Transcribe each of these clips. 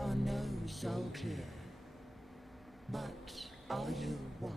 are no soldier, but are you wise?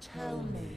Tell me,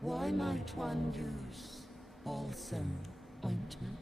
why might one use balsam ointment?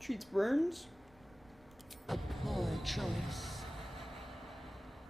Treats burns? A poor choice.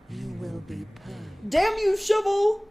You will be paid. Damn you, shovel!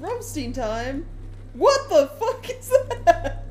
Rumstein time. What the fuck is that?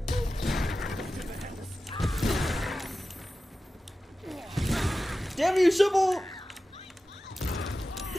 Damn you, shovel!